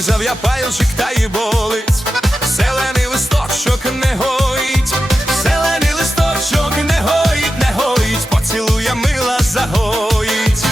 Зрізав я та й болить, зелений листочок не гоїть, зелений листочок не гоїть, не гоїть, поцілує мила загоїть,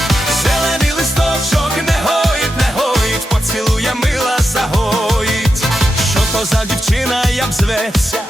зелений листочок не гоїть, не гоїть, поцілує мила загоїть, що то за дівчина я б зветься,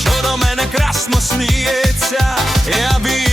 що до мене красно сміється, я бій.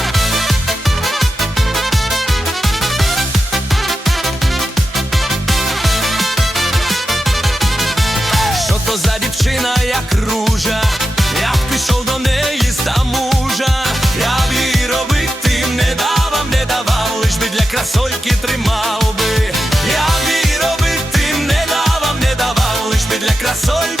парасольки тримав би, я б її робити не давав, не давав, лиш би для красоль.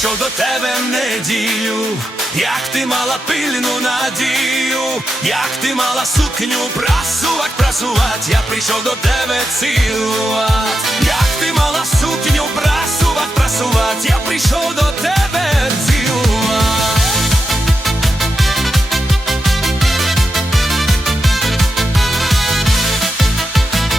прийшов до тебе в неділю, як ти мала пильну надію, як ти мала сукню прасувать, прасувать, я прийшов до тебе цілувать, як ти мала сукню